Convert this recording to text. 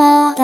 ま